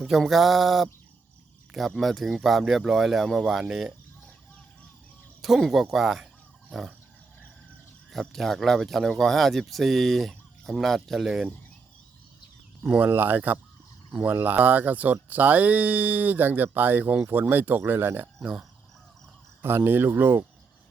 ท่านผู้ชมครับ กลับมาถึงฟาร์มเรียบร้อยแล้วเมื่อวานนี้ ทุ่มกว่าๆเนาะกลับจากราชประจันทร์กห้าสิบสี่อำนาจเจริญ มวลหลายครับ มวลหลายปลาก็สดใสตั้งแต่ไปคงฝนไม่ตกเลยแหละเนี่ยเนาะอันนี้ลูก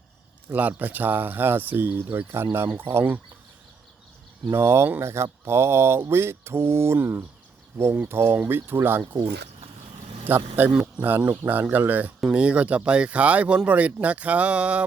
ๆลาดประชาห้าสี่โดยการนำของน้องนะครับ พอวิทูล วงทองวิทุลางกูล จัดเต็มหนุกหนานหนุกหนานกันเลยวันนี้ก็จะไปขายผลผลิตนะครับ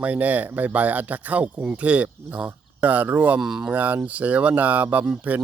ไม่แน่ใบๆอาจจะเข้ากรุงเทพเนาะเพื่อร่วมงานเสวนาบำเพ็ญ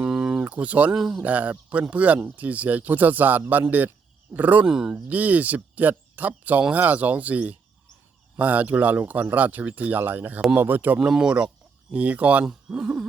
กุศลแด่เพื่อนๆ ที่เสียพุทธศาสตร์บัณฑิต รุ่น 27 ทับ 2524 มหาจุฬาลงกรณราชวิทยาลัยนะครับ ผมมาประจบน้ำมูดอก หนีก่อน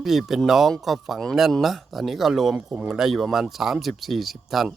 พี่เป็นน้องก็ฝังแน่นนะ ตอนนี้ก็รวมกลุ่มกันได้อยู่ประมาณ 30-40 ท่าน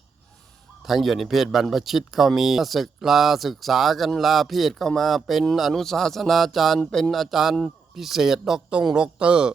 ทั้งอยู่ในเพศบรรพชิตก็มีศึกลาศึกษากันลาเพศก็มาเป็นอนุศาสนาจารย์ เป็นอาจารย์พิเศษด็อกตงด็อกเตอร์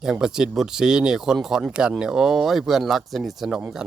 อย่างประสิทธิ์บุตรศรีนี่คนขอนแก่นเนี่ยโอ้ยเพื่อนรักสนิทสนมกัน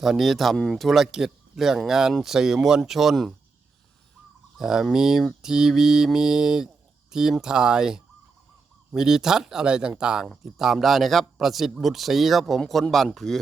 ตอนนี้ทำธุรกิจเรื่องงานสื่อมวลชน มีทีวีมีทีมถ่าย วิดีทัศน์อะไรต่างๆ ติดตามได้นะครับ ประสิทธิ์บุตรศรีครับผมคนบ้านผือ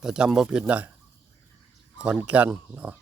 แต่จำบ่ผิดนะขอนแก่นเนาะ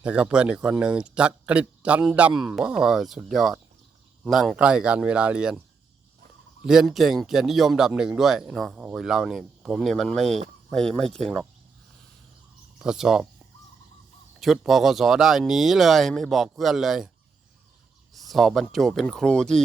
แล้วก็เพื่อนอีกคนหนึ่งจักริดจันดำโอ้ยสุดยอด นั่งใกล้กันเวลาเรียน เรียนเก่งเกียรตินิยมดับหนึ่งด้วยเนาะโอ้ยเรานี่ผมนี่มันไม่ไม่ไม่เก่งหรอกพอสอบ ชุดพคสได้หนีเลย ไม่บอกเพื่อนเลย สอบบรรจุเป็นครูที่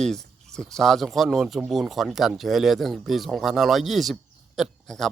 ศึกษาสงเคราะห์โนนสมบูรณ์ขอนแก่นเฉยเลยตั้งแต่ปี 2521 นะครับ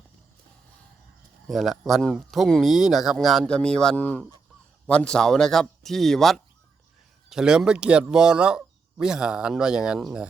เนี่ยแหละวันพรุ่งนี้นะครับงานจะมีวันวันเสาร์นะครับที่วัดเฉลิมพระเกียรติวรวิหารว่าอย่างนั้นนี่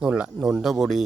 นู่นละนนทบุรี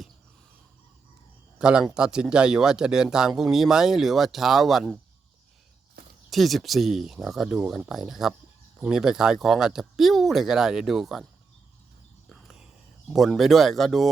กำลังตัดสินใจอยู่ว่าจะเดินทางพรุ่งนี้ไหมหรือว่าเช้าวันที่ 14เราก็ดูกันไปนะครับพรุ่งนี้ไปขายของอาจจะปิ้วเลยก็ได้เดี๋ยวดูก่อน บ่นไปด้วยก็ดู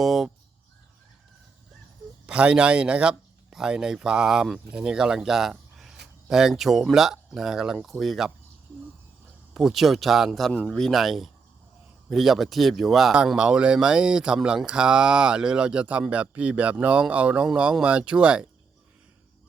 ภายในนะครับ ภายในฟาร์มอันนี้กำลังจะแปลงโฉมแล้วนะกำลังคุยกับผู้เชี่ยวชาญท่านวินัย วิทยาประทีปอยู่ว่าตั้งเหมาเลยไหมทำหลังคา หรือเราจะทำแบบพี่แบบน้องเอาน้องๆมาช่วย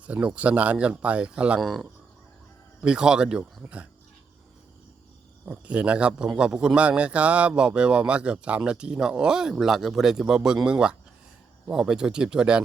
สนุกสนานกันไปกำลังวิเคราะห์กันอยู่นะ โอเคนะครับ ผมขอบพระคุณมากนะครับบอกไปว่ามาเกือบสามนาทีเนาะโอ้ยหลักเออบ่ได้ที่มาเบิ่งมึงว่ะบอกไปตัวจีบตัวแดน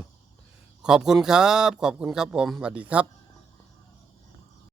ขอบคุณครับ ขอบคุณครับผมสวัสดีครับ